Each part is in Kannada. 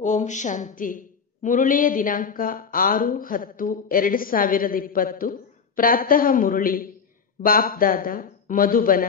ಓಂ ಶಾಂತಿ. ಮುರುಳಿಯ ದಿನಾಂಕ ಆರು, ಹತ್ತು, ಎರಡು ಸಾವಿರದ ಇಪ್ಪತ್ತು. ಪ್ರಾತಃ ಮುರುಳಿ. ಬಾಪ್ದಾದ ಮಧುಬನ.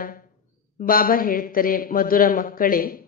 ಬಾಬಾ ಹೇಳ್ತಾರೆ, ಮಧುರ ಮಕ್ಕಳೇ.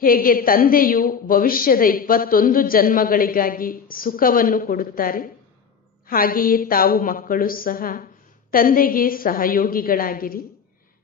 ಹೇಗೆ ತಂದೆಯು ಭವಿಷ್ಯದ ಇಪ್ಪತ್ತೊಂದು ಜನ್ಮಗಳಿಗಾಗಿ ಸುಖವನ್ನು ಕೊಡುತ್ತಾರೆ. ಹಾಗೆಯೇ ತಾವು ಮಕ್ಕಳು ಸಹ ತಂದೆಗೆ ಸಹಯೋಗಿಗಳಾಗಿರಿ.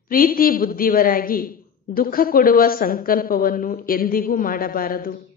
ಪ್ರೀತಿ ಬುದ್ಧಿವರಾಗಿ ದುಃಖ ಕೊಡುವ ಸಂಕಲ್ಪವನ್ನು ಎಂದಿಗೂ ಮಾಡಬಾರದು.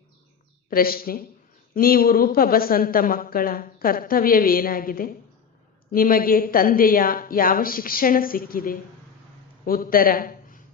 ಪ್ರಶ್ನೆ, ನೀವು ರೂಪ ಬಸಂತ ಮಕ್ಕಳ ಕರ್ತವ್ಯವೇನಾಗಿದೆ? ನಿಮಗೆ ತಂದೆಯ ಯಾವ ಶಿಕ್ಷಣ ಸಿಕ್ಕಿದೆ? ಉತ್ತರ,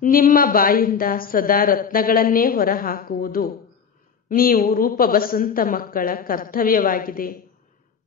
ನಿಮ್ಮ ಬಾಯಿಂದ ಸದಾ ರತ್ನಗಳನ್ನೇ ಹೊರಹಾಕುವುದು. ನೀವು ರೂಪ ಬಸಂತ ಮಕ್ಕಳ ಕರ್ತವ್ಯವಾಗಿದೆ.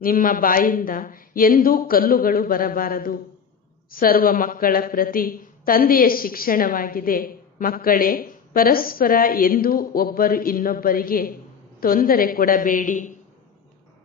ನಿಮ್ಮ ಬಾಯಿಂದ ಎಂದೂ ಕಲ್ಲುಗಳು ಬರಬಾರದು. ಸರ್ವ ಮಕ್ಕಳ ಪ್ರತಿ ತಂದೆಯ ಶಿಕ್ಷಣವಾಗಿದೆ. ಮಕ್ಕಳೇ, ಪರಸ್ಪರ ಎಂದೂ ಒಬ್ಬರು ಇನ್ನೊಬ್ಬರಿಗೆ ತೊಂದರೆ ಕೊಡಬೇಡಿ.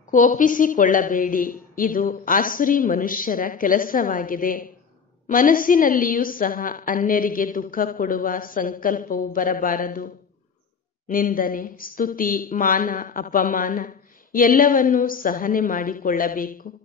ಕೋಪಿಸಿಕೊಳ್ಳಬೇಡಿ. ಇದು ಆಸುರಿ ಮನುಷ್ಯರ ಕೆಲಸವಾಗಿದೆ. ಮನಸ್ಸಿನಲ್ಲಿಯೂ ಸಹ ಅನ್ಯರಿಗೆ ದುಃಖ ಕೊಡುವ ಸಂಕಲ್ಪವು ಬರಬಾರದು. ನಿಂದನೆ, ಸ್ತುತಿ, ಮಾನ, ಅಪಮಾನ ಎಲ್ಲವನ್ನೂ ಸಹನೆ ಮಾಡಿಕೊಳ್ಳಬೇಕು.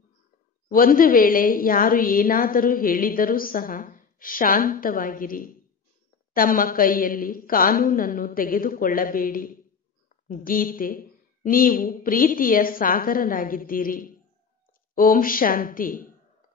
ಒಂದು ವೇಳೆ ಯಾರು ಏನಾದರೂ ಹೇಳಿದರೂ ಸಹ ಶಾಂತವಾಗಿರಿ. ತಮ್ಮ ಕೈಯಲ್ಲಿ ಕಾನೂನನ್ನು ತೆಗೆದುಕೊಳ್ಳಬೇಡಿ. ಗೀತೆ, ನೀವು ಪ್ರೀತಿಯ ಸಾಗರನಾಗಿದ್ದೀರಿ. ಓಂ ಶಾಂತಿ.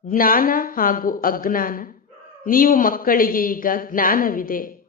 ಜ್ಞಾನ ಹಾಗೂ ಅಜ್ಞಾನ. ನೀವು ಮಕ್ಕಳಿಗೆ ಈಗ ಜ್ಞಾನವಿದೆ.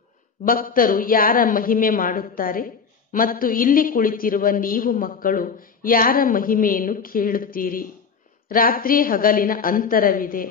ಭಕ್ತರು ಯಾರ ಮಹಿಮೆ ಮಾಡುತ್ತಾರೆ ಮತ್ತು ಇಲ್ಲಿ ಕುಳಿತಿರುವ ನೀವು ಮಕ್ಕಳು ಯಾರ ಮಹಿಮೆಯನ್ನು ಕೇಳುತ್ತೀರಿ. ರಾತ್ರಿ ಹಗಲಿನ ಅಂತರವಿದೆ.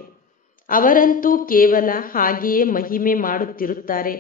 ಅವರಂತೂ ಕೇವಲ ಹಾಗೆಯೇ ಮಹಿಮೆ ಮಾಡುತ್ತಿರುತ್ತಾರೆ.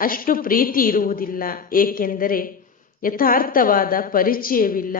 ಅಷ್ಟು ಪ್ರೀತಿ ಇರುವುದಿಲ್ಲ, ಏಕೆಂದರೆ ಯಥಾರ್ಥವಾದ ಪರಿಚಯವಿಲ್ಲ.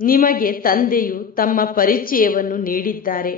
ನಿಮಗೆ ತಂದೆಯು ತಮ್ಮ ಪರಿಚಯವನ್ನು ನೀಡಿದ್ದಾರೆ.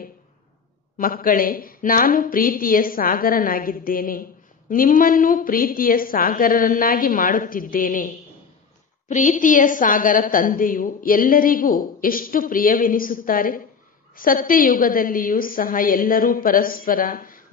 ಮಕ್ಕಳೇ, ನಾನು ಪ್ರೀತಿಯ ಸಾಗರನಾಗಿದ್ದೇನೆ. ನಿಮ್ಮನ್ನೂ ಪ್ರೀತಿಯ ಸಾಗರರನ್ನಾಗಿ ಮಾಡುತ್ತಿದ್ದೇನೆ. ಪ್ರೀತಿಯ ಸಾಗರ ತಂದೆಯು ಎಲ್ಲರಿಗೂ ಎಷ್ಟು ಪ್ರಿಯವೆನಿಸುತ್ತಾರೆ? ಸತ್ಯಯುಗದಲ್ಲಿಯೂ ಸಹ ಎಲ್ಲರೂ ಪರಸ್ಪರ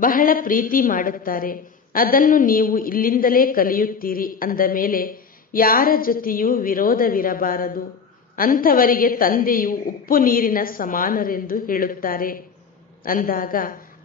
ಬಹಳ ಪ್ರೀತಿ ಮಾಡುತ್ತಾರೆ. ಅದನ್ನು ನೀವು ಇಲ್ಲಿಂದಲೇ ಕಲಿಯುತ್ತೀರಿ ಅಂದ ಮೇಲೆ ಯಾರ ಜೊತೆಯೂ ವಿರೋಧವಿರಬಾರದು. ಅಂಥವರಿಗೆ ತಂದೆಯು ಉಪ್ಪು ನೀರಿನ ಸಮಾನರೆಂದು ಹೇಳುತ್ತಾರೆ. ಅಂದಾಗ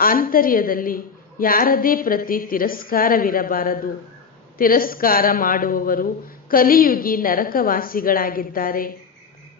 ಆಂತರ್ಯದಲ್ಲಿ ಯಾರದೇ ಪ್ರತಿ ತಿರಸ್ಕಾರವಿರಬಾರದು. ತಿರಸ್ಕಾರ ಮಾಡುವವರು ಕಲಿಯುಗಿ ನರಕವಾಸಿಗಳಾಗಿದ್ದಾರೆ.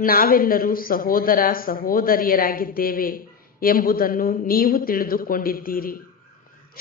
ನಾವೆಲ್ಲರೂ ಸಹೋದರ ಸಹೋದರಿಯರಾಗಿದ್ದೇವೆ ಎಂಬುದನ್ನು ನೀವು ತಿಳಿದುಕೊಂಡಿದ್ದೀರಿ.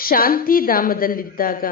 ಶಾಂತಿಧಾಮದಲ್ಲಿದ್ದಾಗ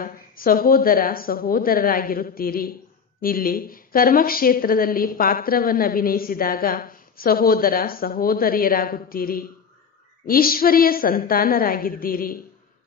ಸಹೋದರ ಸಹೋದರರಾಗಿರುತ್ತೀರಿ. ಇಲ್ಲಿ ಕರ್ಮಕ್ಷೇತ್ರದಲ್ಲಿ ಪಾತ್ರವನ್ನು ಅಭಿನಯಿಸಿದಾಗ ಸಹೋದರ ಸಹೋದರಿಯರಾಗುತ್ತೀರಿ. ಈಶ್ವರಿಯ ಸಂತಾನರಾಗಿದ್ದೀರಿ.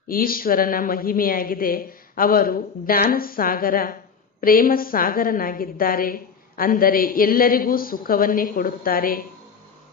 ಈಶ್ವರನ ಮಹಿಮೆಯಾಗಿದೆ. ಅವರು ಜ್ಞಾನ ಸಾಗರ ಪ್ರೇಮ ಸಾಗರನಾಗಿದ್ದಾರೆ ಅಂದರೆ ಎಲ್ಲರಿಗೂ ಸುಖವನ್ನೇ ಕೊಡುತ್ತಾರೆ.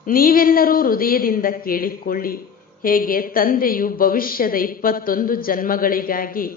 ನೀವೆಲ್ಲರೂ ಹೃದಯದಿಂದ ಕೇಳಿಕೊಳ್ಳಿ. ಹೇಗೆ? ತಂದೆಯು ಭವಿಷ್ಯದ ಇಪ್ಪತ್ತೊಂದು ಜನ್ಮಗಳಿಗಾಗಿ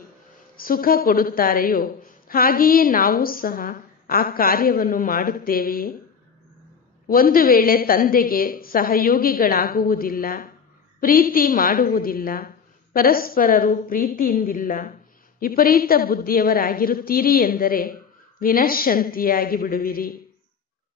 ಸುಖ ಕೊಡುತ್ತಾರೆಯೋ ಹಾಗೆಯೇ ನಾವು ಸಹ ಆ ಕಾರ್ಯವನ್ನು ಮಾಡುತ್ತೇವೆಯೇ ಒಂದು ವೇಳೆ ತಂದೆಗೆ ಸಹಯೋಗಿಗಳಾಗುವುದಿಲ್ಲ, ಪ್ರೀತಿ ಮಾಡುವುದಿಲ್ಲ, ಪರಸ್ಪರರು ಪ್ರೀತಿಯಿಂದಿಲ್ಲ, ವಿಪರೀತ ಬುದ್ಧಿಯವರಾಗಿರುತ್ತೀರಿ ಎಂದರೆ ವಿನಶಂತಿಯಾಗಿ ಬಿಡುವಿರಿ.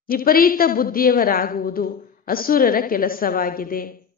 ವಿಪರೀತ ಬುದ್ಧಿಯವರಾಗುವುದು ಅಸುರರ ಕೆಲಸವಾಗಿದೆ.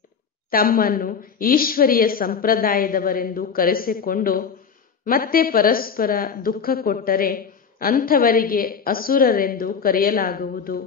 ತಮ್ಮನ್ನು ಈಶ್ವರಿಯ ಸಂಪ್ರದಾಯದವರೆಂದು ಕರೆಸಿಕೊಂಡು ಮತ್ತೆ ಪರಸ್ಪರ ದುಃಖ ಕೊಟ್ಟರೆ ಅಂಥವರಿಗೆ ಅಸುರರೆಂದು ಕರೆಯಲಾಗುವುದು.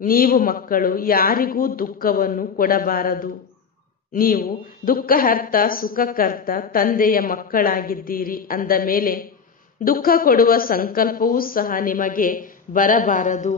ನೀವು ಮಕ್ಕಳು ಯಾರಿಗೂ ದುಃಖವನ್ನು ಕೊಡಬಾರದು. ನೀವು ದುಃಖಹರ್ತ, ಸುಖಕರ್ತ ತಂದೆಯ ಮಕ್ಕಳಾಗಿದ್ದೀರಿ ಅಂದ ಮೇಲೆ ದುಃಖ ಕೊಡುವ ಸಂಕಲ್ಪವೂ ಸಹ ನಿಮಗೆ ಬರಬಾರದು.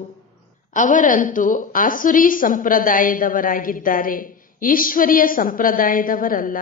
ಅವರಂತೂ ಆಸುರಿ ಸಂಪ್ರದಾಯದವರಾಗಿದ್ದಾರೆ. ಈಶ್ವರಿಯ ಸಂಪ್ರದಾಯದವರಲ್ಲ.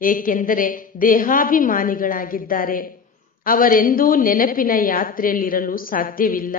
ಏಕೆಂದರೆ ದೇಹಾಭಿಮಾನಿಗಳಾಗಿದ್ದಾರೆ. ಅವರೆಂದೂ ನೆನಪಿನ ಯಾತ್ರೆಯಲ್ಲಿರಲು ಸಾಧ್ಯವಿಲ್ಲ.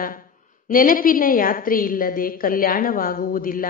ನೆನಪಿನ ಯಾತ್ರೆ ಇಲ್ಲದೆ ಕಲ್ಯಾಣವಾಗುವುದಿಲ್ಲ.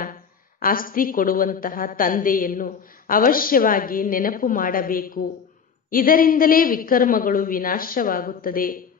ಆಸ್ತಿ ಕೊಡುವಂತಹ ತಂದೆಯನ್ನು ಅವಶ್ಯವಾಗಿ ನೆನಪು ಮಾಡಬೇಕು. ಇದರಿಂದಲೇ ವಿಕರ್ಮಗಳು ವಿನಾಶವಾಗುತ್ತದೆ.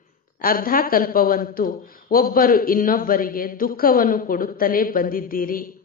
ಅರ್ಧಕಲ್ಪವಂತೂ ಒಬ್ಬರು ಇನ್ನೊಬ್ಬರಿಗೆ ದುಃಖವನ್ನು ಕೊಡುತ್ತಲೇ ಬಂದಿದ್ದೀರಿ.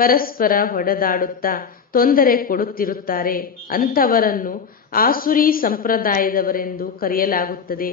ಪರಸ್ಪರ ಹೊಡೆದಾಡುತ್ತಾ ತೊಂದರೆ ಕೊಡುತ್ತಿರುತ್ತಾರೆ. ಅಂಥವರನ್ನು ಆಸುರಿ ಸಂಪ್ರದಾಯದವರೆಂದು ಕರೆಯಲಾಗುತ್ತದೆ.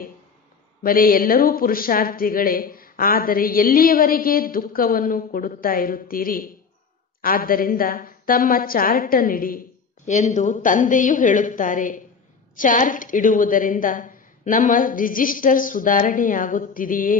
ಬಲೆ ಎಲ್ಲರೂ ಪುರುಷಾರ್ಥಿಗಳೇ, ಆದರೆ ಎಲ್ಲಿಯವರೆಗೆ ದುಃಖವನ್ನು ಕೊಡುತ್ತಾ ಇರುತ್ತೀರಿ? ಆದ್ದರಿಂದ ತಮ್ಮ ಚಾರ್ಟ್ ನೀಡಿ ಎಂದು ತಂದೆಯು ಹೇಳುತ್ತಾರೆ. ಚಾರ್ಟ್ ಇಡುವುದರಿಂದ ನಮ್ಮ ರಿಜಿಸ್ಟರ್ ಸುಧಾರಣೆಯಾಗುತ್ತಿದೆಯೇ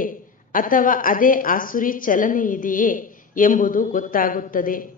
ಅಥವಾ ಅದೇ ಆಸುರಿ ಚಲನೆ ಇದೆಯೇ? ಎಂಬುದು ಗೊತ್ತಾಗುತ್ತದೆ.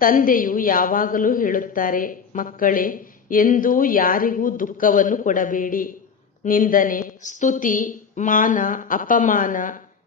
ತಂದೆಯು ಯಾವಾಗಲೂ ಹೇಳುತ್ತಾರೆ, ಮಕ್ಕಳೇ, ಎಂದೂ ಯಾರಿಗೂ ದುಃಖವನ್ನು ಕೊಡಬೇಡಿ. ನಿಂದನೆ, ಸ್ತುತಿ, ಮಾನ, ಅಪಮಾನ,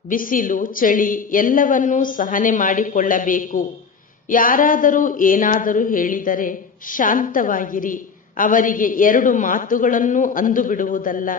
ಬಿಸಿಲು, ಚಳಿ ಎಲ್ಲವನ್ನೂ ಸಹನೆ ಮಾಡಿಕೊಳ್ಳಬೇಕು. ಯಾರಾದರೂ ಏನಾದರೂ ಹೇಳಿದರೆ ಶಾಂತವಾಗಿರಿ. ಅವರಿಗೆ ಎರಡು ಮಾತುಗಳನ್ನು ಅಂದು ಬಿಡುವುದಲ್ಲ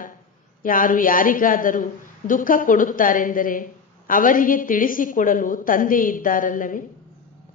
ಯಾರು ಯಾರಿಗಾದರೂ ದುಃಖ ಕೊಡುತ್ತಾರೆಂದರೆ ಅವರಿಗೆ ತಿಳಿಸಿಕೊಡಲು ತಂದೆ ಇದ್ದಾರಲ್ಲವೇ?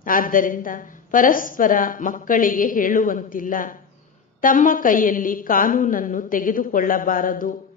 ಆದ್ದರಿಂದ ಪರಸ್ಪರ ಮಕ್ಕಳಿಗೆ ಹೇಳುವಂತಿಲ್ಲ. ತಮ್ಮ ಕೈಯಲ್ಲಿ ಕಾನೂನನ್ನು ತೆಗೆದುಕೊಳ್ಳಬಾರದು.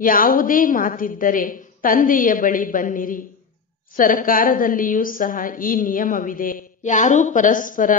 ಯಾವುದೇ ಮಾತಿದ್ದರೆ ತಂದೆಯ ಬಳಿ ಬನ್ನಿರಿ. ಸರ್ಕಾರದಲ್ಲಿಯೂ ಸಹ ಈ ನಿಯಮವಿದೆ. ಯಾರೂ ಪರಸ್ಪರ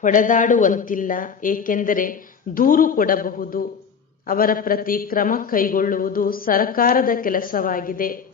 ಹೊಡೆದಾಡುವಂತಿಲ್ಲ, ಏಕೆಂದರೆ ದೂರು ಕೊಡಬಹುದು. ಅವರ ಪ್ರತಿ ಕ್ರಮ ಕೈಗೊಳ್ಳುವುದು ಸರ್ಕಾರದ ಕೆಲಸವಾಗಿದೆ.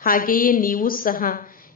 ಹಾಗೆಯೇ ನೀವು ಸಹ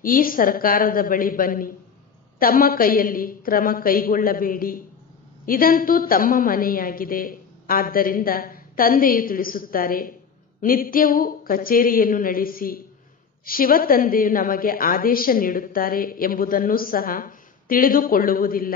ಈ ಸರ್ಕಾರದ ಬಳಿ ಬನ್ನಿ. ತಮ್ಮ ಕೈಯಲ್ಲಿ ಕ್ರಮ ಕೈಗೊಳ್ಳಬೇಡಿ. ಇದಂತೂ ತಮ್ಮ ಮನೆಯಾಗಿದೆ. ಆದ್ದರಿಂದ ತಂದೆಯು ತಿಳಿಸುತ್ತಾರೆ, ನಿತ್ಯವೂ ಕಚೇರಿಯನ್ನು ನಡೆಸಿ. ಶಿವ ತಂದೆಯು ನಮಗೆ ಆದೇಶ ನೀಡುತ್ತಾರೆ ಎಂಬುದನ್ನು ಸಹ ತಿಳಿದುಕೊಳ್ಳುವುದಿಲ್ಲ.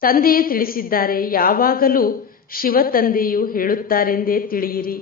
ತಂದೆಯು ತಿಳಿಸಿದ್ದಾರೆ, ಯಾವಾಗಲೂ ಶಿವ ತಂದೆಯು ಹೇಳುತ್ತಾರೆಂದೇ ತಿಳಿಯಿರಿ.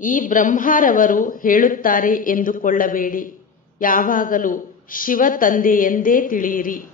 ಈ ಬ್ರಹ್ಮಾರವರು ಹೇಳುತ್ತಾರೆ ಎಂದುಕೊಳ್ಳಬೇಡಿ. ಯಾವಾಗಲೂ ಶಿವ ತಂದೆ ಎಂದೇ ತಿಳಿಯಿರಿ.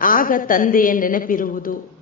ಆಗ ತಂದೆಯ ನೆನಪಿರುವುದು.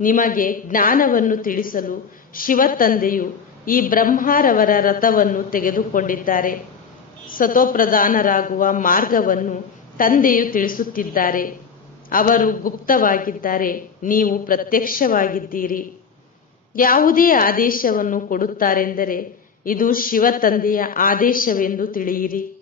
ನಿಮಗೆ ಜ್ಞಾನವನ್ನು ತಿಳಿಸಲು ಶಿವ ತಂದೆಯು ಈ ಬ್ರಹ್ಮಾರವರ ರಥವನ್ನು ತೆಗೆದುಕೊಂಡಿದ್ದಾರೆ. ಸತೋಪ್ರಧಾನರಾಗುವ ಮಾರ್ಗವನ್ನು ತಂದೆಯು ತಿಳಿಸುತ್ತಿದ್ದಾರೆ. ಅವರು ಗುಪ್ತವಾಗಿದ್ದಾರೆ, ನೀವು ಪ್ರತ್ಯಕ್ಷವಾಗಿದ್ದೀರಿ. ಯಾವುದೇ ಆದೇಶವನ್ನು ಕೊಡುತ್ತಾರೆಂದರೆ ಇದು ಶಿವ ತಂದೆಯ ಆದೇಶವೆಂದು ತಿಳಿಯಿರಿ.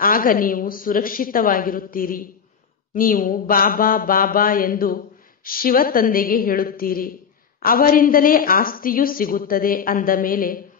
ಆಗ ನೀವು ಸುರಕ್ಷಿತವಾಗಿರುತ್ತೀರಿ. ನೀವು ಬಾಬಾ ಬಾಬಾ ಎಂದು ಶಿವ ತಂದೆಗೆ ಹೇಳುತ್ತೀರಿ. ಅವರಿಂದಲೇ ಆಸ್ತಿಯೂ ಸಿಗುತ್ತದೆ ಅಂದ ಮೇಲೆ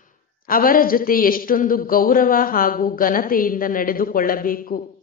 ಅವರ ಜೊತೆ ಎಷ್ಟೊಂದು ಗೌರವ ಹಾಗೂ ಘನತೆಯಿಂದ ನಡೆದುಕೊಳ್ಳಬೇಕು.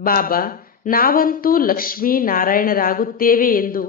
ಬಾಬಾ, ನಾವಂತೂ ಲಕ್ಷ್ಮೀ ನಾರಾಯಣರಾಗುತ್ತೇವೆ ಎಂದು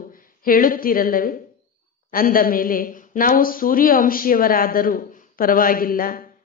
ಹೇಳುತ್ತೀರಲ್ಲವೇ? ಅಂದ ಮೇಲೆ ನಾವು ಸೂರ್ಯವಂಶೀಯವರಾದರೂ ಪರವಾಗಿಲ್ಲ.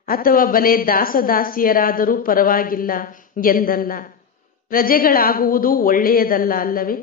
ಅಥವಾ ಬಲೆ ದಾಸದಾಸಿಯರಾದರೂ ಪರವಾಗಿಲ್ಲ ಎಂದಲ್ಲ. ಪ್ರಜೆಗಳಾಗುವುದು ಒಳ್ಳೆಯದಲ್ಲ ಅಲ್ಲವೇ?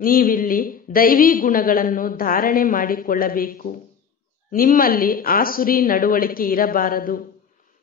ನೀವಿಲ್ಲಿ ದೈವಿ ಗುಣಗಳನ್ನು ಧಾರಣೆ ಮಾಡಿಕೊಳ್ಳಬೇಕು. ನಿಮ್ಮಲ್ಲಿ ಆಸುರಿ ನಡವಳಿಕೆ ಇರಬಾರದು.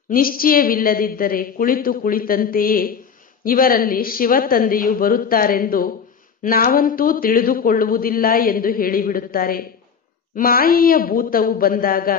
ನಿಶ್ಚಯವಿಲ್ಲದಿದ್ದರೆ ಕುಳಿತು ಕುಳಿತಂತೆಯೇ ಇವರಲ್ಲಿ ಶಿವ ತಂದೆಯು ಬರುತ್ತಾರೆಂದು ನಾವಂತೂ ತಿಳಿದುಕೊಳ್ಳುವುದಿಲ್ಲ ಎಂದು ಹೇಳಿಬಿಡುತ್ತಾರೆ. ಮಾಯೆಯ ಭೂತವು ಬಂದಾಗ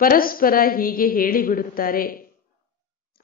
ಪರಸ್ಪರ ಹೀಗೆ ಹೇಳಿಬಿಡುತ್ತಾರೆ.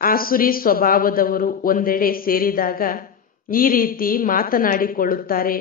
ಆಸುರಿ ಸ್ವಭಾವದವರು ಒಂದೆಡೆ ಸೇರಿದಾಗ ಈ ರೀತಿ ಮಾತನಾಡಿಕೊಳ್ಳುತ್ತಾರೆ.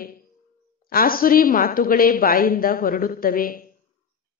ಆಸುರಿ ಮಾತುಗಳೇ ಬಾಯಿಂದ ಹೊರಡುತ್ತವೆ.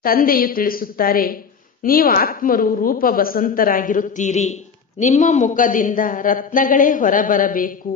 ತಂದೆಯು ತಿಳಿಸುತ್ತಾರೆ, ನೀವು ಆತ್ಮರು ರೂಪ ಬಸಂತರಾಗಿರುತ್ತೀರಿ ನಿಮ್ಮ ಮುಖದಿಂದ ರತ್ನಗಳೇ ಹೊರಬರಬೇಕು.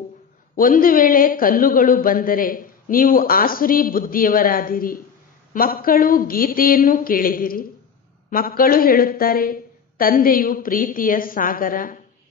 ಒಂದು ವೇಳೆ ಕಲ್ಲುಗಳು ಬಂದರೆ ನೀವು ಆಸುರಿ ಬುದ್ಧಿಯವರಾದಿರಿ. ಮಕ್ಕಳು ಗೀತೆಯನ್ನು ಕೇಳಿದಿರಿ. ಮಕ್ಕಳು ಹೇಳುತ್ತಾರೆ, ತಂದೆಯು ಪ್ರೀತಿಯ ಸಾಗರ,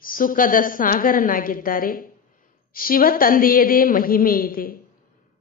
ಸುಖದ ಸಾಗರನಾಗಿದ್ದಾರೆ. ಶಿವ ತಂದೆಯದೇ ಮಹಿಮೆ ಇದೆ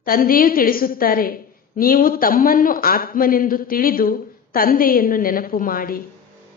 ತಂದೆಯು ತಿಳಿಸುತ್ತಾರೆ, ನೀವು ತಮ್ಮನ್ನು ಆತ್ಮನೆಂದು ತಿಳಿದು ತಂದೆಯನ್ನು ನೆನಪು ಮಾಡಿ.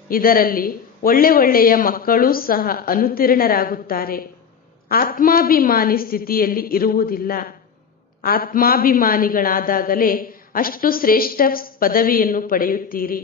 ಇದರಲ್ಲಿ ಒಳ್ಳೆ ಒಳ್ಳೆಯ ಮಕ್ಕಳೂ ಸಹ ಅನುತೀರ್ಣರಾಗುತ್ತಾರೆ ಆತ್ಮಾಭಿಮಾನಿ ಸ್ಥಿತಿಯಲ್ಲಿ ಇರುವುದಿಲ್ಲ. ಆತ್ಮಾಭಿಮಾನಿಗಳಾದಾಗಲೇ ಅಷ್ಟು ಶ್ರೇಷ್ಠ ಪದವಿಯನ್ನು ಪಡೆಯುತ್ತೀರಿ.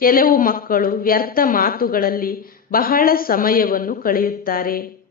ಕೆಲವು ಮಕ್ಕಳು ವ್ಯರ್ಥ ಮಾತುಗಳಲ್ಲಿ ಬಹಳ ಸಮಯವನ್ನು ಕಳೆಯುತ್ತಾರೆ.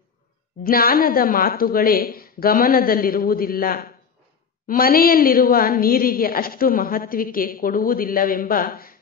ಜ್ಞಾನದ ಮಾತುಗಳೇ ಗಮನದಲ್ಲಿರುವುದಿಲ್ಲ. ಮನೆಯಲ್ಲಿರುವ ನೀರಿಗೆ ಅಷ್ಟು ಮಹತ್ವಕ್ಕೆ ಕೊಡುವುದಿಲ್ಲವೆಂಬ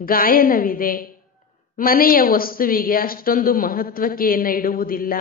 ಗಾಯನವಿದೆ. ಮನೆಯ ವಸ್ತುವಿಗೆ ಅಷ್ಟೊಂದು ಮಹತ್ವಕೆಯನ್ನು ಇಡುವುದಿಲ್ಲ.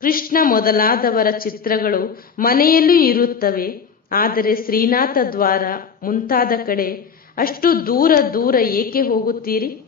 ಕೃಷ್ಣ ಮೊದಲಾದವರ ಚಿತ್ರಗಳು ಮನೆಯಲ್ಲೂ ಇರುತ್ತವೆ. ಆದರೆ ಶ್ರೀನಾಥ ದ್ವಾರ ಮುಂತಾದ ಕಡೆ ಅಷ್ಟು ದೂರ ದೂರ ಏಕೆ ಹೋಗುತ್ತೀರಿ?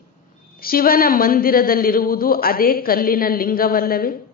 ಶಿವನ ಮಂದಿರದಲ್ಲಿರುವುದು ಅದೇ ಕಲ್ಲಿನ ಲಿಂಗವಲ್ಲವೇ?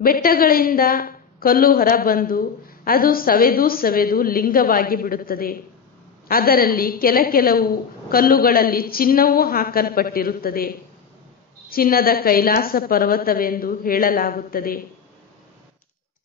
ಬೆಟ್ಟಗಳಿಂದ ಕಲ್ಲು ಹೊರಬಂದು ಅದು ಸವೆದು ಸವೆದು ಲಿಂಗವಾಗಿ ಬಿಡುತ್ತದೆ. ಅದರಲ್ಲಿ ಕೆಲ ಕೆಲವು ಕಲ್ಲುಗಳಲ್ಲಿ ಚಿನ್ನವೂ ಹಾಕಲ್ಪಟ್ಟಿರುತ್ತದೆ. ಚಿನ್ನದ ಕೈಲಾಸ ಪರ್ವತವೆಂದು ಹೇಳಲಾಗುತ್ತದೆ.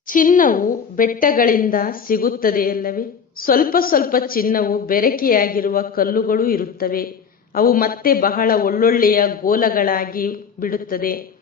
ಚಿನ್ನವು ಬೆಟ್ಟಗಳಿಂದ ಸಿಗುತ್ತದೆಯಲ್ಲವೇ? ಸ್ವಲ್ಪ ಸ್ವಲ್ಪ ಚಿನ್ನವು ಬೆರಕೆಯಾಗಿರುವ ಕಲ್ಲುಗಳು ಇರುತ್ತವೆ. ಅವು ಮತ್ತೆ ಬಹಳ ಒಳ್ಳೊಳ್ಳೆಯ ಗೋಲಗಳಾಗಿ ಬಿಡುತ್ತದೆ.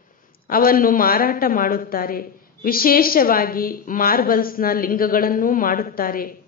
ಅವನ್ನು ಮಾರಾಟ ಮಾಡುತ್ತಾರೆ. ವಿಶೇಷವಾಗಿ ಮಾರ್ಬಲ್ಸ್ನ ಲಿಂಗಗಳನ್ನೂ ಮಾಡುತ್ತಾರೆ.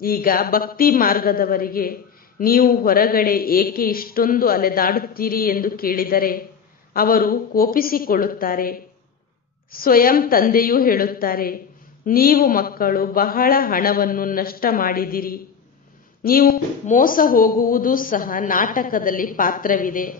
ಈಗ ಭಕ್ತಿ ಮಾರ್ಗದವರಿಗೆ ನೀವು ಹೊರಗಡೆ ಏಕೆ ಇಷ್ಟೊಂದು ಅಲೆದಾಡುತ್ತೀರಿ ಎಂದು ಕೇಳಿದರೆ ಅವರು ಕೋಪಿಸಿಕೊಳ್ಳುತ್ತಾರೆ. ಸ್ವಯಂ ತಂದೆಯೂ ಹೇಳುತ್ತಾರೆ ನೀವು ಮಕ್ಕಳು ಬಹಳ ಹಣವನ್ನು ನಷ್ಟ ಮಾಡಿದಿರಿ. ನೀವು ಮೋಸ ಹೋಗುವುದು ಸಹ ನಾಟಕದಲ್ಲಿ ಪಾತ್ರವಿದೆ.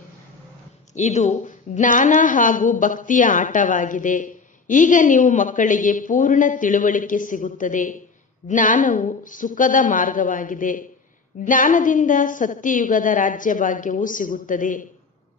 ಇದು ಜ್ಞಾನ ಹಾಗೂ ಭಕ್ತಿಯ ಆಟವಾಗಿದೆ. ಈಗ ನೀವು ಮಕ್ಕಳಿಗೆ ಪೂರ್ಣ ತಿಳುವಳಿಕೆ ಸಿಗುತ್ತದೆ. ಜ್ಞಾನವು ಸುಖದ ಮಾರ್ಗವಾಗಿದೆ. ಜ್ಞಾನದಿಂದ ಸತ್ಯಯುಗದ ರಾಜ್ಯ ಭಾಗ್ಯವೂ ಸಿಗುತ್ತದೆ.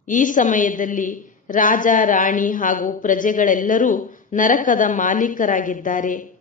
ಈ ಸಮಯದಲ್ಲಿ ರಾಜ, ರಾಣಿ ಹಾಗೂ ಪ್ರಜೆಗಳೆಲ್ಲರೂ ನರಕದ ಮಾಲೀಕರಾಗಿದ್ದಾರೆ.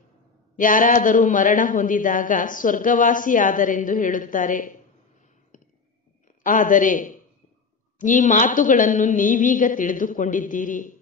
ಯಾರಾದರೂ ಮರಣ ಹೊಂದಿದಾಗ ಸ್ವರ್ಗವಾಸಿಯಾದರೆಂದು ಹೇಳುತ್ತಾರೆ. ಆದರೆ ಈ ಮಾತುಗಳನ್ನು ನೀವೀಗ ತಿಳಿದುಕೊಂಡಿದ್ದೀರಿ.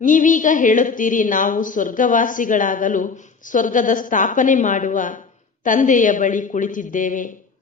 ನೀವೀಗ ಹೇಳುತ್ತೀರಿ, ನಾವು ಸ್ವರ್ಗವಾಸಿಗಳಾಗಲು ಸ್ವರ್ಗದ ಸ್ಥಾಪನೆ ಮಾಡುವ ತಂದೆಯ ಬಳಿ ಕುಳಿತಿದ್ದೇವೆ.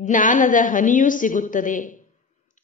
ಜ್ಞಾನದ ಹನಿಯೂ ಸಿಗುತ್ತದೆ.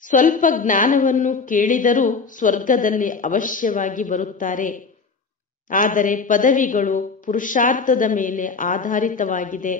ಸ್ವಲ್ಪ ಜ್ಞಾನವನ್ನು ಕೇಳಿದರೂ ಸ್ವರ್ಗದಲ್ಲಿ ಅವಶ್ಯವಾಗಿ ಬರುತ್ತಾರೆ. ಆದರೆ ಪದವಿಗಳು ಪುರುಷಾರ್ಥದ ಮೇಲೆ ಆಧಾರಿತವಾಗಿದೆ.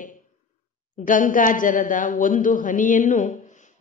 ಗಂಗಾಜಲದ ಒಂದು ಹನಿಯನ್ನು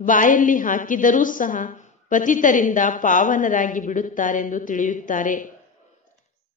ಬಾಯಲ್ಲಿ ಹಾಕಿದರೂ ಸಹ ಪತಿತರಿಂದ ಪಾವನರಾಗಿ ಬಿಡುತ್ತಾರೆಂದು ತಿಳಿಯುತ್ತಾರೆ.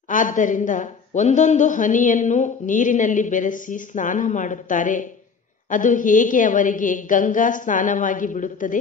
ಆದ್ದರಿಂದ ಒಂದೊಂದು ಹನಿಯನ್ನು ನೀರಿನಲ್ಲಿ ಬೆರೆಸಿ ಸ್ನಾನ ಮಾಡುತ್ತಾರೆ. ಅದು ಹೇಗೆ ಅವರಿಗೆ ಗಂಗಾ ಸ್ನಾನವಾಗಿ ಬಿಡುತ್ತದೆ?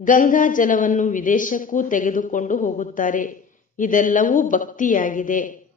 ಗಂಗಾ ಜಲವನ್ನು ವಿದೇಶಕ್ಕೂ ತೆಗೆದುಕೊಂಡು ಹೋಗುತ್ತಾರೆ. ಇದೆಲ್ಲವೂ ಭಕ್ತಿಯಾಗಿದೆ.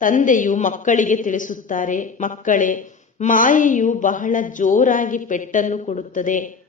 ತಂದೆಯು ಮಕ್ಕಳಿಗೆ ತಿಳಿಸುತ್ತಾರೆ, ಮಕ್ಕಳೇ, ಮಾಯೆಯು ಬಹಳ ಜೋರಾಗಿ ಪೆಟ್ಟನ್ನು ಕೊಡುತ್ತದೆ,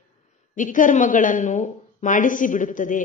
ವಿಕರ್ಮಗಳನ್ನು ಮಾಡಿಸಿಬಿಡುತ್ತದೆ.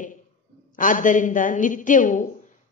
ಆದ್ದರಿಂದ ನಿತ್ಯವೂ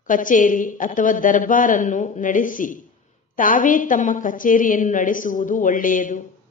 ಕಚೇರಿ ಅಥವಾ ದರ್ಬಾರನ್ನು ನಡೆಸಿ, ತಾವೇ ತಮ್ಮ ಕಚೇರಿಯನ್ನು ನಡೆಸುವುದು ಒಳ್ಳೆಯದು.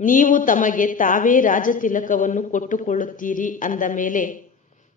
ನೀವು ತಮಗೆ ತಾವೇ ರಾಜತಿಲಕವನ್ನು ಕೊಟ್ಟುಕೊಳ್ಳುತ್ತೀರಿ ಅಂದ ಮೇಲೆ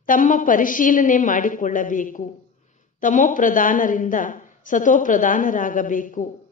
ತಮ್ಮ ಪರಿಶೀಲನೆ ಮಾಡಿಕೊಳ್ಳಬೇಕು. ತಮೋಪ್ರಧಾನರಿಂದ ಸತೋಪ್ರಧಾನರಾಗಬೇಕು.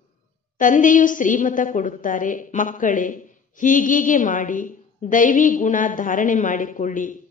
ತಂದೆಯು ಶ್ರೀಮತ ಕೊಡುತ್ತಾರೆ. ಮಕ್ಕಳೇ, ಹೀಗೀಗೆ ಮಾಡಿ, ದೈವಿ ಗುಣ ಧಾರಣೆ ಮಾಡಿಕೊಳ್ಳಿ.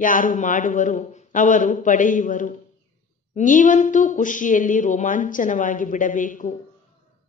ಯಾರು ಮಾಡುವರು, ಅವರು ಪಡೆಯುವರು. ನೀವಂತೂ ಖುಷಿಯಲ್ಲಿ ರೋಮಾಂಚನವಾಗಿ ಬಿಡಬೇಕು.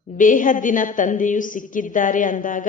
ಬೇಹದ್ದಿನ ತಂದೆಯು ಸಿಕ್ಕಿದ್ದಾರೆ ಅಂದಾಗ,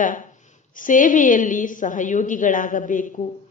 ಸೇವೆಯಲ್ಲಿ ಸಹಯೋಗಿಗಳಾಗಬೇಕು.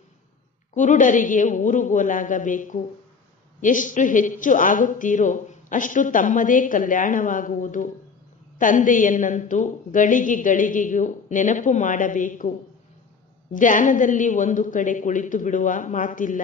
ಕುರುಡರಿಗೆ ಊರುಗೋಲಾಗಬೇಕು. ಎಷ್ಟು ಹೆಚ್ಚು ಆಗುತ್ತೀರೋ ಅಷ್ಟು ತಮ್ಮದೇ ಕಲ್ಯಾಣವಾಗುವುದು. ತಂದೆಯನ್ನಂತೂ ಗಳಿಗೆ ಗಳಿಗೆಗೂ ನೆನಪು ಮಾಡಬೇಕು. ಧ್ಯಾನದಲ್ಲಿ ಒಂದು ಕಡೆ ಕುಳಿತು ಬಿಡುವ ಮಾತಿಲ್ಲ.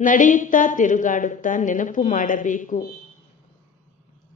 ನಡೆಯುತ್ತಾ ತಿರುಗಾಡುತ್ತಾ ನೆನಪು ಮಾಡಬೇಕು.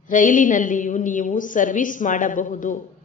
ರೈಲಿನಲ್ಲಿಯೂ ನೀವು ಸರ್ವಿಸ್ ಮಾಡಬಹುದು.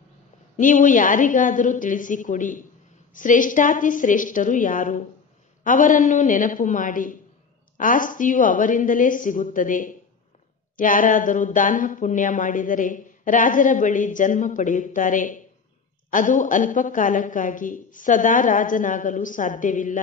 ನೀವು ಯಾರಿಗಾದರೂ ತಿಳಿಸಿಕೊಡಿ. ಶ್ರೇಷ್ಠಾತಿ ಶ್ರೇಷ್ಠರು ಯಾರು? ಅವರನ್ನು ನೆನಪು ಮಾಡಿ. ಆಸ್ತಿಯು ಅವರಿಂದಲೇ ಸಿಗುತ್ತದೆ. ಯಾರಾದರೂ ದಾನ ಪುಣ್ಯ ಮಾಡಿದರೆ ರಾಜರ ಬಳಿ ಜನ್ಮ ಪಡೆಯುತ್ತಾರೆ. ಅದು ಅಲ್ಪಕಾಲಕ್ಕಾಗಿ ಸದಾ ರಾಜನಾಗಲು ಸಾಧ್ಯವಿಲ್ಲ.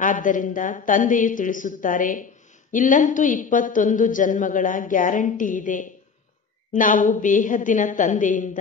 ಆದ್ದರಿಂದ ತಂದೆಯು ತಿಳಿಸುತ್ತಾರೆ, ಇಲ್ಲಂತೂ ಇಪ್ಪತ್ತೊಂದು ಜನ್ಮಗಳ ಗ್ಯಾರಂಟಿ ಇದೆ. ನಾವು ಬೇಹದ್ದಿನ ತಂದೆಯಿಂದ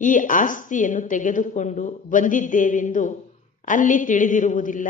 ಈ ಆಸ್ತಿಯನ್ನು ತೆಗೆದುಕೊಂಡು ಬಂದಿದ್ದೇವೆಂದು ಅಲ್ಲಿ ತಿಳಿದಿರುವುದಿಲ್ಲ.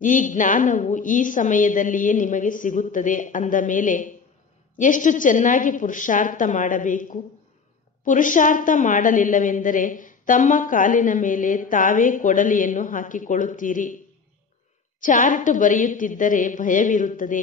ಈ ಜ್ಞಾನವು ಈ ಸಮಯದಲ್ಲಿಯೇ ನಿಮಗೆ ಸಿಗುತ್ತದೆ ಅಂದ ಮೇಲೆ ಎಷ್ಟು ಚೆನ್ನಾಗಿ ಪುರುಷಾರ್ಥ ಮಾಡಬೇಕು? ಪುರುಷಾರ್ಥ ಮಾಡಲಿಲ್ಲವೆಂದರೆ ತಮ್ಮ ಕಾಲಿನ ಮೇಲೆ ತಾವೇ ಕೊಡಲಿಯನ್ನು ಹಾಕಿಕೊಳ್ಳುತ್ತೀರಿ. ಚಾರ್ಟ್ ಬರೆಯುತ್ತಿದ್ದರೆ ಭಯವಿರುತ್ತದೆ.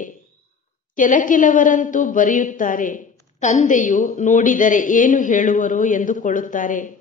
ಕೆಲ ಕೆಲವರಂತೂ ಬರೆಯುತ್ತಾರೆ, ತಂದೆಯು ನೋಡಿದರೆ ಏನು ಹೇಳುವರು ಎಂದುಕೊಳ್ಳುತ್ತಾರೆ.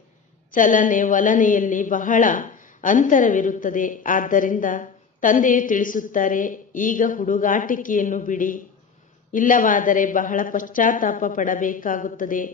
ಚಲನೆ ವಲನೆಯಲ್ಲಿ ಬಹಳ ಅಂತರವಿರುತ್ತದೆ. ಆದ್ದರಿಂದ ತಂದೆಯು ತಿಳಿಸುತ್ತಾರೆ, ಈಗ ಹುಡುಗಾಟಿಕೆಯನ್ನು ಬಿಡಿ. ಇಲ್ಲವಾದರೆ ಬಹಳ ಪಶ್ಚಾತ್ತಾಪ ಪಡಬೇಕಾಗುತ್ತದೆ.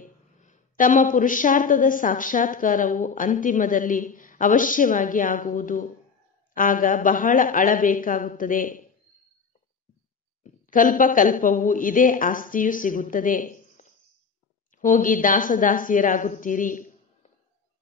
ತಮ್ಮ ಪುರುಷಾರ್ಥದ ಸಾಕ್ಷಾತ್ಕಾರವು ಅಂತಿಮದಲ್ಲಿ ಅವಶ್ಯವಾಗಿ ಆಗುವುದು. ಆಗ ಬಹಳ ಅಳಬೇಕಾಗುತ್ತದೆ. ಕಲ್ಪಕಲ್ಪವು ಇದೇ ಆಸ್ತಿಯು ಸಿಗುತ್ತದೆ. ಹೋಗಿ ದಾಸದಾಸಿಯರಾಗುತ್ತೀರಿ.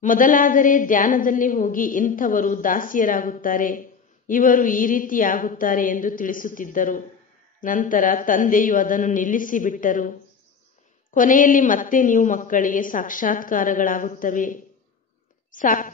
ಮೊದಲಾದರೆ ಧ್ಯಾನದಲ್ಲಿ ಹೋಗಿ ಇಂಥವರು ದಾಸಿಯರಾಗುತ್ತಾರೆ. ಇವರು ಈ ರೀತಿಯಾಗುತ್ತಾರೆ ಎಂದು ತಿಳಿಸುತ್ತಿದ್ದರು. ನಂತರ ತಂದೆಯು ಅದನ್ನು ನಿಲ್ಲಿಸಿಬಿಟ್ಟರು. ಕೊನೆಯಲ್ಲಿ ಮತ್ತೆ ನೀವು ಮಕ್ಕಳಿಗೆ ಸಾಕ್ಷಾತ್ಕಾರಗಳಾಗುತ್ತವೆ.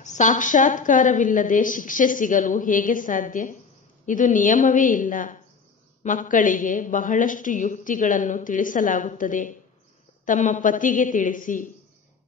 ಸಾಕ್ಷಾತ್ಕಾರವಿಲ್ಲದೆ ಶಿಕ್ಷೆ ಸಿಗಲು ಹೇಗೆ ಸಾಧ್ಯ? ಇದು ನಿಯಮವೇ ಇಲ್ಲ. ಮಕ್ಕಳಿಗೆ ಬಹಳಷ್ಟು ಯುಕ್ತಿಗಳನ್ನು ತಿಳಿಸಲಾಗುತ್ತದೆ. ತಮ್ಮ ಪತಿಗೆ ತಿಳಿಸಿ.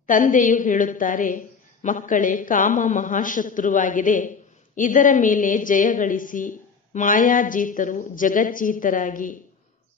ತಂದೆಯು ಹೇಳುತ್ತಾರೆ, ಮಕ್ಕಳೇ, ಕಾಮ ಮಹಾಶತ್ರುವಾಗಿದೆ. ಇದರ ಮೇಲೆ ಜಯಗಳಿಸಿ ಮಾಯಾಜೀತರು ಜಗಜ್ಜೀತರಾಗಿ.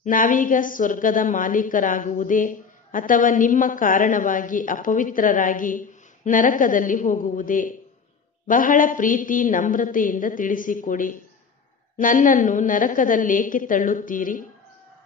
ನಾವೀಗ ಸ್ವರ್ಗದ ಮಾಲೀಕರಾಗುವುದೇ ಅಥವಾ ನಿಮ್ಮ ಕಾರಣವಾಗಿ ಅಪವಿತ್ರರಾಗಿ ನರಕದಲ್ಲಿ ಹೋಗುವುದೇ? ಬಹಳ ಪ್ರೀತಿ, ನಮ್ರತೆಯಿಂದ ತಿಳಿಸಿಕೊಡಿ. ನನ್ನನ್ನು ನರಕದಲ್ಲೇಕೆ ತಳ್ಳುತ್ತೀರಿ?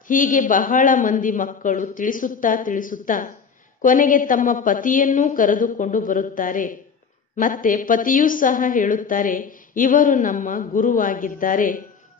ಹೀಗೆ ಬಹಳ ಮಂದಿ ಮಕ್ಕಳು ತಿಳಿಸುತ್ತಾ ತಿಳಿಸುತ್ತಾ ಕೊನೆಗೆ ತಮ್ಮ ಪತಿಯನ್ನೂ ಕರೆದುಕೊಂಡು ಬರುತ್ತಾರೆ. ಮತ್ತೆ ಪತಿಯೂ ಸಹ ಹೇಳುತ್ತಾರೆ, ಇವರು ನಮ್ಮ ಗುರುವಾಗಿದ್ದಾರೆ.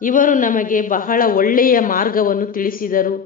ಇವರು ನಮಗೆ ಬಹಳ ಒಳ್ಳೆಯ ಮಾರ್ಗವನ್ನು ತಿಳಿಸಿದರು.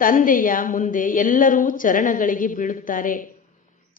ತಂದೆಯ ಮುಂದೆ ಎಲ್ಲರೂ ಚರಣಗಳಿಗೆ ಬೀಳುತ್ತಾರೆ.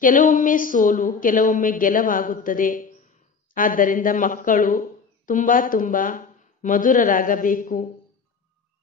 ಕೆಲವೊಮ್ಮೆ ಸೋಲು, ಕೆಲವೊಮ್ಮೆ ಗೆಲುವಾಗುತ್ತದೆ. ಆದ್ದರಿಂದ ಮಕ್ಕಳು ತುಂಬಾ ತುಂಬಾ ಮಧುರರಾಗಬೇಕು.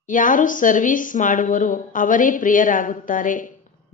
ಯಾರು ಸರ್ವೀಸ್ ಮಾಡುವರೋ ಅವರೇ ಪ್ರಿಯರಾಗುತ್ತಾರೆ.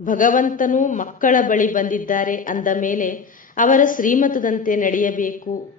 ಭಗವಂತನೂ ಮಕ್ಕಳ ಬಳಿ ಬಂದಿದ್ದಾರೆ ಅಂದ ಮೇಲೆ ಅವರ ಶ್ರೀಮತದಂತೆ ನಡೆಯಬೇಕು.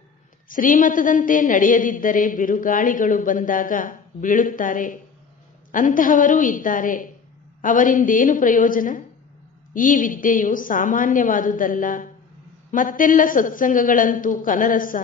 ಶ್ರೀಮತದಂತೆ ನಡೆಯದಿದ್ದರೆ ಬಿರುಗಾಳಿಗಳು ಬಂದಾಗ ಬೀಳುತ್ತಾರೆ. ಅಂತಹವರೂ ಇದ್ದಾರೆ. ಅವರಿಂದೇನು ಪ್ರಯೋಜನ? ಈ ವಿದ್ಯೆಯು ಸಾಮಾನ್ಯವಾದುದಲ್ಲ. ಮತ್ತೆಲ್ಲ ಸತ್ಸಂಗಗಳಂತೂ ಕನರಸ.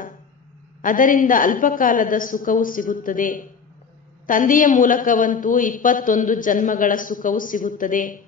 ಅದರಿಂದ ಅಲ್ಪಕಾಲದ ಸುಖವು ಸಿಗುತ್ತದೆ. ತಂದೆಯ ಮೂಲಕವಂತೂ ಇಪ್ಪತ್ತೊಂದು ಜನ್ಮಗಳ ಸುಖವು ಸಿಗುತ್ತದೆ.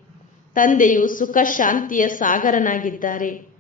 ತಂದೆಯು ಸುಖ ಶಾಂತಿಯ ಸಾಗರನಾಗಿದ್ದಾರೆ.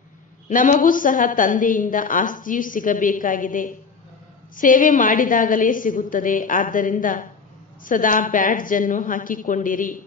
ನಮಗೂ ಸಹ ತಂದೆಯಿಂದ ಆಸ್ತಿಯು ಸಿಗಬೇಕಾಗಿದೆ. ಸೇವೆ ಮಾಡಿದಾಗಲೇ ಸಿಗುತ್ತದೆ. ಆದ್ದರಿಂದ ಸದಾ ಬ್ಯಾಡ್ಜ್ ಅನ್ನು ಹಾಕಿಕೊಂಡಿರಿ.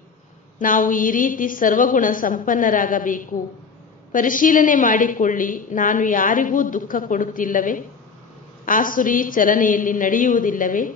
ನಾವು ಈ ರೀತಿ ಸರ್ವಗುಣ ಸಂಪನ್ನರಾಗಬೇಕು. ಪರಿಶೀಲನೆ ಮಾಡಿಕೊಳ್ಳಿ. ನಾನು ಯಾರಿಗೂ ದುಃಖ ಕೊಡುತ್ತಿಲ್ಲವೇ? ಆಸುರಿ ಚಲನೆಯಲ್ಲಿ ನಡೆಯುವುದಿಲ್ಲವೇ?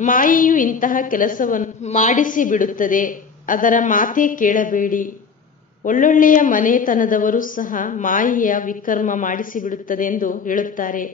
ಮಾಯೆಯು ಇಂತಹ ಕೆಲಸವನ್ನು ಮಾಡಿಸಿ ಬಿಡುತ್ತದೆ ಅದರ ಮಾತೇ ಕೇಳಬೇಡಿ. ಒಳ್ಳೊಳ್ಳೆಯ ಮನೆತನದವರು ಸಹ ಮಾಯೆಯ ವಿಕರ್ಮ ಮಾಡಿಸಿಬಿಡುತ್ತದೆ ಎಂದು ಹೇಳುತ್ತಾರೆ.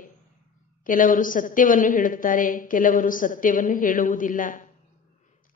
ಕೆಲವರು ಸತ್ಯವನ್ನು ಹೇಳುತ್ತಾರೆ, ಕೆಲವರು ಸತ್ಯವನ್ನು ಹೇಳುವುದಿಲ್ಲ.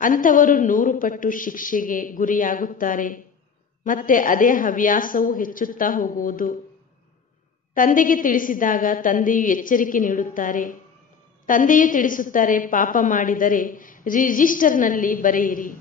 ಅಂಥವರು ನೂರು ಪಟ್ಟು ಶಿಕ್ಷೆಗೆ ಗುರಿಯಾಗುತ್ತಾರೆ. ಮತ್ತೆ ಅದೇ ಹವ್ಯಾಸವು ಹೆಚ್ಚುತ್ತಾ ಹೋಗುವುದು. ತಂದೆಗೆ ತಿಳಿಸಿದಾಗ ತಂದೆಯು ಎಚ್ಚರಿಕೆ ನೀಡುತ್ತಾರೆ. ತಂದೆಯು ತಿಳಿಸುತ್ತಾರೆ, ಪಾಪ ಮಾಡಿದರೆ ರಿಜಿಸ್ಟರ್ನಲ್ಲಿ ಬರೆಯಿರಿ.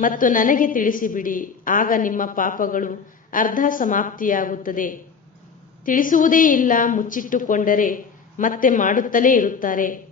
ಮತ್ತು ನನಗೆ ತಿಳಿಸಿಬಿಡಿ, ಆಗ ನಿಮ್ಮ ಪಾಪಗಳು ಅರ್ಧ ಸಮಾಪ್ತಿಯಾಗುತ್ತದೆ. ತಿಳಿಸುವುದೇ ಇಲ್ಲ, ಮುಚ್ಚಿಟ್ಟುಕೊಂಡರೆ ಮತ್ತೆ ಮಾಡುತ್ತಲೇ ಇರುತ್ತಾರೆ.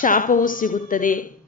ಶಾಪವು ಸಿಗುತ್ತದೆ.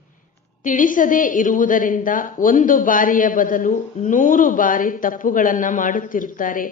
ತಿಳಿಸದೇ ಇರುವುದರಿಂದ ಒಂದು ಬಾರಿಯ ಬದಲು ನೂರು ಬಾರಿ ತಪ್ಪುಗಳನ್ನ ಮಾಡುತ್ತಿರುತ್ತಾರೆ.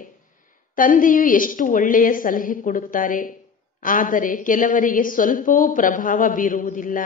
ತಂದೆಯು ಎಷ್ಟು ಒಳ್ಳೆಯ ಸಲಹೆ ಕೊಡುತ್ತಾರೆ. ಆದರೆ ಕೆಲವರಿಗೆ ಸ್ವಲ್ಪವೂ ಪ್ರಭಾವ ಬೀರುವುದಿಲ್ಲ.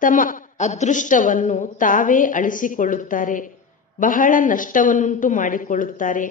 ತಮ್ಮ ಅದೃಷ್ಟವನ್ನು ತಾವೇ ಅಳಿಸಿಕೊಳ್ಳುತ್ತಾರೆ. ಬಹಳ ನಷ್ಟವನ್ನುಂಟು ಮಾಡಿಕೊಳ್ಳುತ್ತಾರೆ.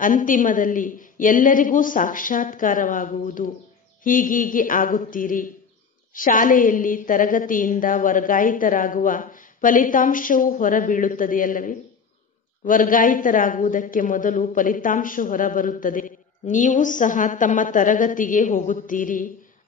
ಅಂತಿಮದಲ್ಲಿ ಎಲ್ಲರಿಗೂ ಸಾಕ್ಷಾತ್ಕಾರವಾಗುವುದು. ಹೀಗೀಗೆ ಆಗುತ್ತೀರಿ. ಶಾಲೆಯಲ್ಲಿ ತರಗತಿಯಿಂದ ವರ್ಗಾಯಿತರಾಗುವ ಫಲಿತಾಂಶವು ಹೊರಬೀಳುತ್ತದೆಯಲ್ಲವೇ? ವರ್ಗಾಯಿತರಾಗುವುದಕ್ಕೆ ಮೊದಲು ಫಲಿತಾಂಶ ಹೊರಬರುತ್ತದೆ. ನೀವು ಸಹ ತಮ್ಮ ತರಗತಿಗೆ ಹೋಗುತ್ತೀರಿ.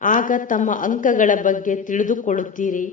ಆಗ ತಮ್ಮ ಅಂಕಗಳ ಬಗ್ಗೆ ತಿಳಿದುಕೊಳ್ಳುತ್ತೀರಿ.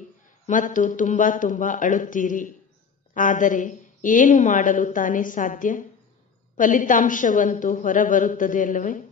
ಮತ್ತು ತುಂಬಾ ತುಂಬಾ ಅಳುತ್ತೀರಿ. ಆದರೆ ಏನು ಮಾಡಲು ತಾನೇ ಸಾಧ್ಯ? ಫಲಿತಾಂಶವಂತೂ ಹೊರಬರುತ್ತದೆ ಅಲ್ಲವೇ?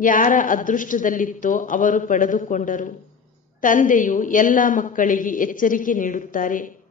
ಯಾರ ಅದೃಷ್ಟದಲ್ಲಿತ್ತೋ ಅವರು ಪಡೆದುಕೊಂಡರು. ತಂದೆಯು ಎಲ್ಲ ಮಕ್ಕಳಿಗೆ ಎಚ್ಚರಿಕೆ ನೀಡುತ್ತಾರೆ.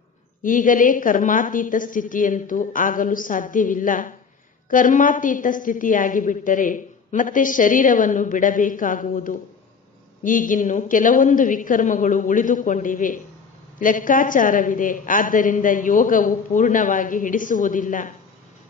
ಈಗಲೇ ಕರ್ಮಾತೀತ ಸ್ಥಿತಿಯಂತೂ ಆಗಲು ಸಾಧ್ಯವಿಲ್ಲ. ಕರ್ಮಾತೀತ ಸ್ಥಿತಿಯಾಗಿ ಬಿಟ್ಟರೆ ಮತ್ತೆ ಶರೀರವನ್ನು ಬಿಡಬೇಕಾಗುವುದು. ಈಗಿನ್ನು ಕೆಲವೊಂದು ವಿಕರ್ಮಗಳು ಉಳಿದುಕೊಂಡಿವೆ. ಲೆಕ್ಕಾಚಾರವಿದೆ. ಆದ್ದರಿಂದ ಯೋಗವು ಪೂರ್ಣವಾಗಿ ಹಿಡಿಸುವುದಿಲ್ಲ.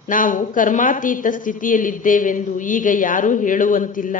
ನಾವು ಕರ್ಮಾತೀತ ಸ್ಥಿತಿಯಲ್ಲಿದ್ದೇವೆಂದು ಈಗ ಯಾರೂ ಹೇಳುವಂತಿಲ್ಲ.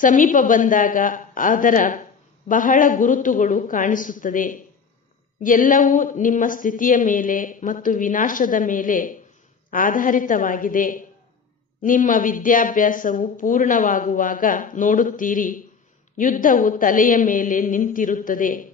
ಸಮೀಪ ಬಂದಾಗ ಅದರ ಬಹಳ ಗುರುತುಗಳು ಕಾಣಿಸುತ್ತದೆ. ಎಲ್ಲವೂ ನಿಮ್ಮ ಸ್ಥಿತಿಯ ಮೇಲೆ ಮತ್ತು ವಿನಾಶದ ಮೇಲೆ ಆಧಾರಿತವಾಗಿದೆ. ನಿಮ್ಮ ವಿದ್ಯಾಭ್ಯಾಸವು ಪೂರ್ಣವಾಗುವಾಗ ನೋಡುತ್ತೀರಿ. ಯುದ್ಧವು ತಲೆಯ ಮೇಲೆ ನಿಂತಿರುತ್ತದೆ.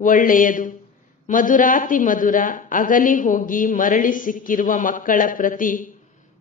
ಒಳ್ಳೆಯದು. ಮಧುರಾತಿ ಮಧುರ, ಅಗಲಿ ಹೋಗಿ ಮರಳಿ ಸಿಕ್ಕಿರುವ ಮಕ್ಕಳ ಪ್ರತಿ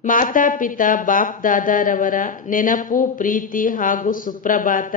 ಮಾತಾಪಿತಾ ಬಾಪ್ ದಾದಾರವರ ನೆನಪು, ಪ್ರೀತಿ ಹಾಗೂ ಸುಪ್ರಭಾತ.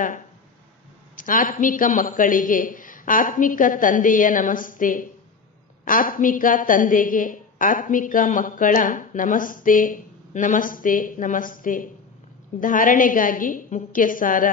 ಆತ್ಮಿಕ ಮಕ್ಕಳಿಗೆ ಆತ್ಮಿಕ ತಂದೆಯ ನಮಸ್ತೆ. ಆತ್ಮಿಕ ತಂದೆಗೆ ಆತ್ಮಿಕ ಮಕ್ಕಳ ನಮಸ್ತೆ ನಮಸ್ತೆ ನಮಸ್ತೆ. ಧಾರಣೆಗಾಗಿ ಮುಖ್ಯ ಸಾರ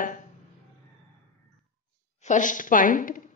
ಫಸ್ಟ್ ಪಾಯಿಂಟ್.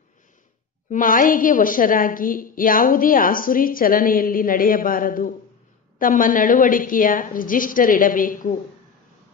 ಮಾಯೆಗೆ ವಶರಾಗಿ ಯಾವುದೇ ಆಸುರಿ ಚಲನೆಯಲ್ಲಿ ನಡೆಯಬಾರದು. ತಮ್ಮ ನಡವಳಿಕೆಯ ರಿಜಿಸ್ಟರ್ ಇಡಬೇಕು.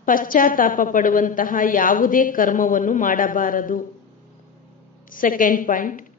ಪಶ್ಚಾತ್ತಾಪ ಪಡುವಂತಹ ಯಾವುದೇ ಕರ್ಮವನ್ನು ಮಾಡಬಾರದು. ಸೆಕೆಂಡ್ ಪಾಯಿಂಟ್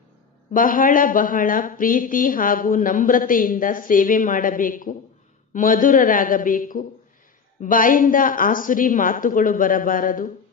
ಬಹಳ ಬಹಳ ಪ್ರೀತಿ ಹಾಗೂ ನಮ್ರತೆಯಿಂದ ಸೇವೆ ಮಾಡಬೇಕು, ಮಧುರರಾಗಬೇಕು. ಬಾಯಿಂದ ಆಸುರಿ ಮಾತುಗಳು ಬರಬಾರದು.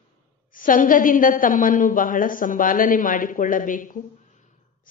ಸಂಘದಿಂದ ತಮ್ಮನ್ನು ಬಹಳ ಸಂಭಾಲನೆ ಮಾಡಿಕೊಳ್ಳಬೇಕು.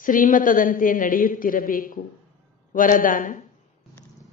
ಶ್ರೀಮತದಂತೆ ನಡೆಯುತ್ತಿರಬೇಕು. ವರದಾನ.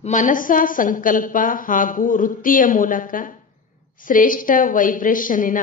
ಮನಸ್ಸ ಸಂಕಲ್ಪ ಹಾಗೂ ವೃತ್ತಿಯ ಮೂಲಕ ಶ್ರೇಷ್ಠ ವೈಬ್ರೇಷನಿನ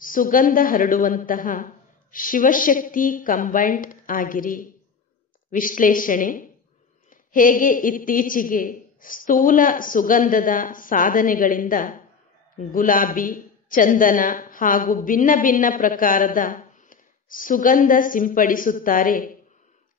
ಸುಗಂಧ ಹರಡುವಂತಹ ಶಿವಶಕ್ತಿ ಕಂಬೈಂಡ್ ಆಗಿರಿ. ವಿಶ್ಲೇಷಣೆ. ಹೇಗೆ ಇತ್ತೀಚೆಗೆ ಸ್ಥೂಲ ಸುಗಂಧದ ಸಾಧನೆಗಳಿಂದ ಗುಲಾಬಿ, ಚಂದನ ಹಾಗೂ ಭಿನ್ನ ಭಿನ್ನ ಪ್ರಕಾರದ ಸುಗಂಧ ಸಿಂಪಡಿಸುತ್ತಾರೆ.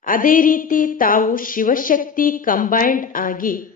ಅದೇ ರೀತಿ ತಾವು ಶಿವಶಕ್ತಿ ಕಂಬೈಂಡ್ ಆಗಿ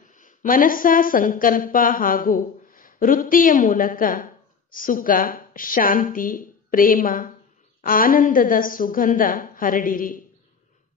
ಮನಸ್ಸ ಸಂಕಲ್ಪ ಹಾಗೂ ವೃತ್ತಿಯ ಮೂಲಕ ಸುಖ, ಶಾಂತಿ, ಪ್ರೇಮ, ಆನಂದದ ಸುಗಂಧ ಹರಡಿರಿ.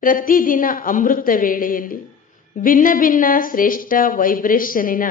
ಪ್ರತಿದಿನ ಅಮೃತ ವೇಳೆಯಲ್ಲಿ ಭಿನ್ನ ಭಿನ್ನ ಶ್ರೇಷ್ಠ ವೈಬ್ರೇಷನಿನ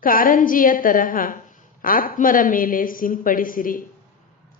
ಕಾರಂಜಿಯ ತರಹ ಆತ್ಮರ ಮೇಲೆ ಸಿಂಪಡಿಸಿರಿ.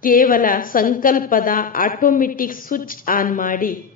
ಕೇವಲ ಸಂಕಲ್ಪದ ಆಟೋಮೆಟಿಕ್ ಸ್ವಿಚ್ ಆನ್ ಮಾಡಿ.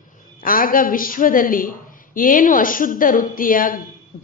ಆಗ ವಿಶ್ವದಲ್ಲಿ ಏನು ಅಶುದ್ಧ ವೃತ್ತಿಯ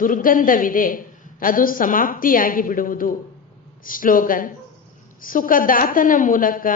ದುರ್ಗಂಧವಿದೆ, ಅದು ಸಮಾಪ್ತಿಯಾಗಿ ಬಿಡುವುದು. ಸ್ಲೋಗನ್, ಸುಖದಾತನ ಮೂಲಕ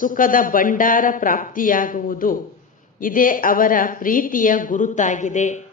ಸುಖದ ಭಂಡಾರ ಪ್ರಾಪ್ತಿಯಾಗುವುದು. ಇದೇ ಅವರ ಪ್ರೀತಿಯ ಗುರುತಾಗಿದೆ.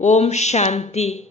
ಓಂ ಶಾಂತಿ.